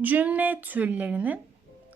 Cümle türlerinin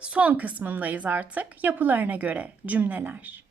son kısmındayız artık. Yapılarına göre cümleler.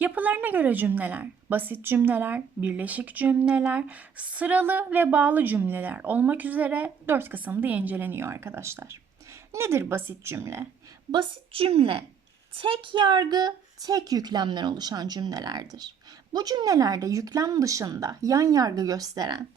Yapılarına göre cümleler, basit cümleler, birleşik cümleler, sıralı ve bağlı cümleler olmak üzere dört kısımda inceleniyor arkadaşlar. Nedir basit cümle? Basit cümle tek yargı, tek yüklemden oluşan cümlelerdir. Bu cümlelerde yüklem dışında yan yargı gösteren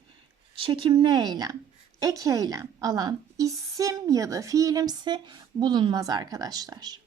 çekimli eylem, ek eylem alan isim ya da fiilimsi bulunmaz arkadaşlar.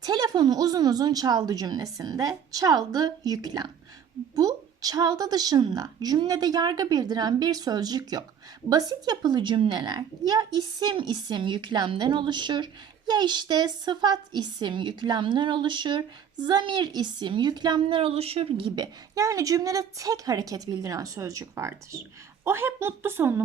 Telefonu uzun uzun çaldı cümlesinde çaldı yüklem. Bu çaldı dışında cümlede yargı bildiren bir sözcük yok. Basit yapılı cümleler ya isim isim yüklemden oluşur ya işte sıfat isim yüklemden oluşur, zamir isim yüklemden oluşur gibi. Yani cümlede tek hareket bildiren sözcük vardır. O hep mutlu sonlu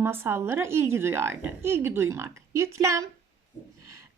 masallara ilgi duyardı. İlgi duymak, yüklem,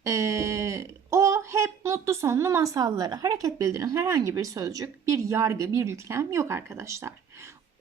ee, o hep mutlu sonlu masallara hareket bildiren herhangi bir sözcük, bir yargı, bir yüklem yok arkadaşlar.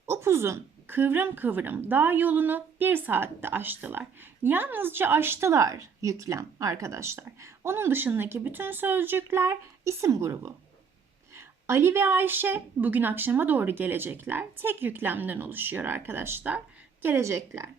Upuzun, kıvrım kıvrım dağ yolunu bir saatte aştılar. Yalnızca aştılar yüklem arkadaşlar. Onun dışındaki bütün sözcükler isim grubu. Ali ve Ayşe bugün akşama doğru gelecekler. Tek yüklemden oluşuyor arkadaşlar. Gelecekler.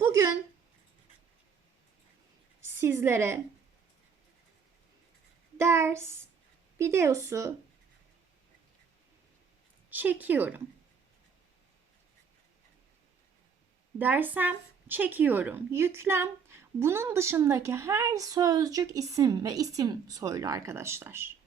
Bugün sizlere ders videosu çekiyorum. Dersem çekiyorum. Yüklem bunun dışındaki her sözcük isim ve isim soylu arkadaşlar.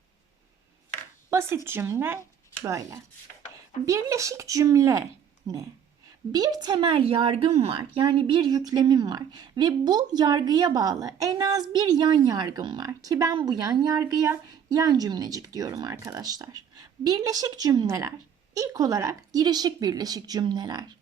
Basit cümle böyle. Birleşik cümle ne? Bir temel yargım var. Yani bir yüklemim var. Ve bu yargıya bağlı en az bir yan yargım var. Ki ben bu yan yargıya yan cümlecik diyorum arkadaşlar. Birleşik cümleler ilk olarak girişik birleşik cümleler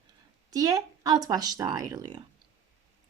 diye alt başlığa ayrılıyor.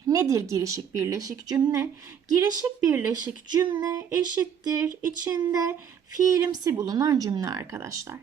Nedir girişik birleşik cümle? Girişik birleşik cümle eşittir içinde fiilimsi bulunan cümle arkadaşlar.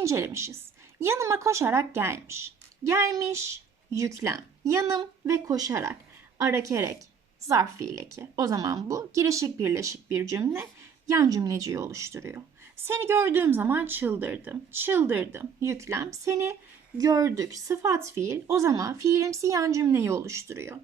İncelemişiz. Yanıma koşarak gelmiş. Gelmiş, yüklem, yanım ve koşarak, ara kerek, zarf fiileki. O zaman bu girişik birleşik bir cümle yan cümleciyi oluşturuyor. Seni gördüğüm zaman çıldırdım. Çıldırdım. Yüklem. Seni gördük. Sıfat fiil. O zaman fiilimsi yan cümleyi oluşturuyor.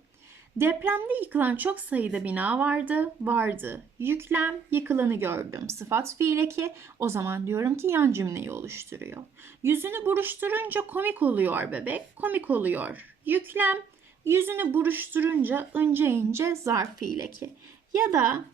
Depremde yıkılan çok sayıda bina vardı. Vardı. Yüklem. Yıkılanı gördüm. Sıfat fiil eki. O zaman diyorum ki yan cümleyi oluşturuyor. Yüzünü buruşturunca komik oluyor bebek. Komik oluyor. Yüklem. Yüzünü buruşturunca ince ince zarf fiil eki. Ya da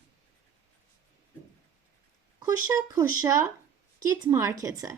Koşa koşa git markete.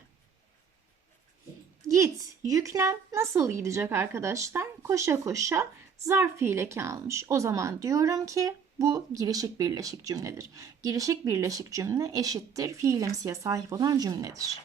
Git yüklem nasıl gidecek arkadaşlar? Koşa koşa zarf fiileki almış. O zaman diyorum ki bu girişik birleşik cümledir. Girişik birleşik cümle eşittir fiilimsiye sahip olan cümledir.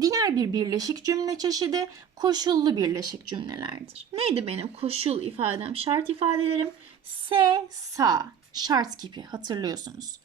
Diğer bir birleşik cümle çeşidi koşullu birleşik cümlelerdir. Neydi benim koşul ifadem, şart ifadelerim? Se, sa, şart gibi hatırlıyorsunuz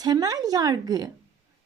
temel yargı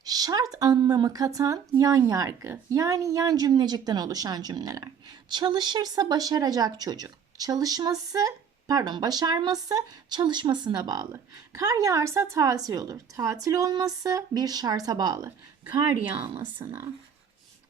şart anlamı katan yan yargı yani yan cümlecikten oluşan cümleler. Çalışırsa başaracak çocuk. Çalışması pardon başarması çalışmasına bağlı. Kar yağarsa tatil olur. Tatil olması bir şarta bağlı. Kar yağmasına.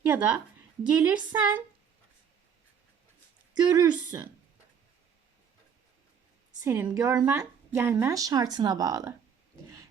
Ya da gelirsen görürsün. Senin görmen gelmen şartına bağlı.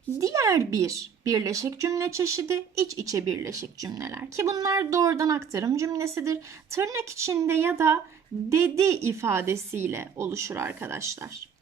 Diğer bir birleşik cümle çeşidi iç içe birleşik cümleler ki bunlar doğrudan aktarım cümlesidir. Tırnak içinde ya da dedi ifadesiyle oluşur arkadaşlar.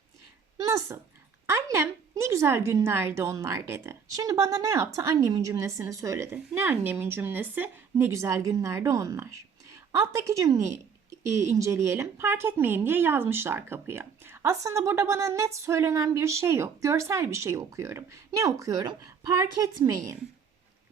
Nasıl? Annem ne güzel günlerdi onlar dedi. Şimdi bana ne yaptı? Annemin cümlesini söyledi. Ne annemin cümlesi? Ne güzel günlerdi onlar. Alttaki cümleyi inceleyelim. Park etmeyin diye yazmışlar kapıya. Aslında burada bana net söylenen bir şey yok. Görsel bir şey okuyorum. Ne okuyorum? Park etmeyin.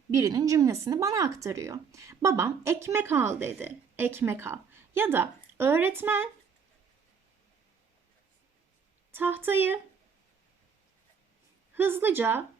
Birinin cümlesini bana aktarıyor. Babam ekmek al dedi. Ekmek al. Ya da öğretmen tahtayı hızlıca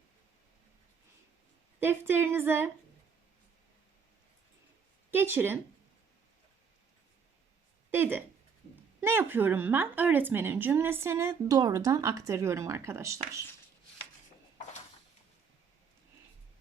defterinize geçirin dedi. Ne yapıyorum ben? Öğretmenin cümlesini doğrudan aktarıyorum arkadaşlar.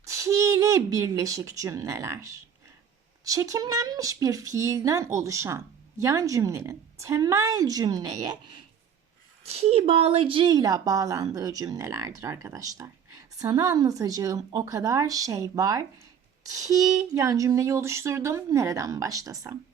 Fiili birleşik cümleler. Çekimlenmiş bir fiilden oluşan yan cümlenin temel cümleye ki bağlacıyla bağlandığı cümlelerdir arkadaşlar. Sana anlatacağım o kadar şey var ki yan cümleyi oluşturdum. Nereden başlasam?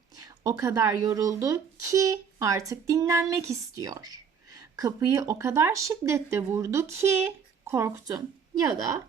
O kadar yoruldu ki artık dinlenmek istiyor. Kapıyı o kadar şiddetle vurdu ki korktum. Ya da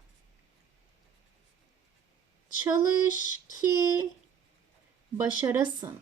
çalış ki başarasın.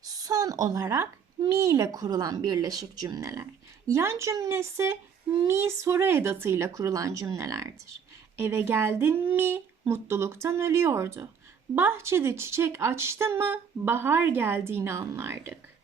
Son olarak mi ile kurulan birleşik cümleler. Yan cümlesi mi soru edatıyla kurulan cümlelerdir. Eve geldin mi mutluluktan ölüyordu. Bahçede çiçek açtı mı bahar geldiğini anlardık.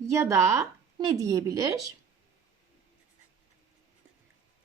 Ya da ne diyebilir?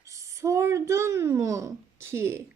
Sordun mu ki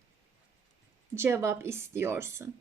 cevap istiyorsun?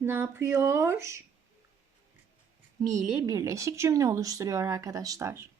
Ne yapıyor? Mi ile birleşik cümle oluşturuyor arkadaşlar.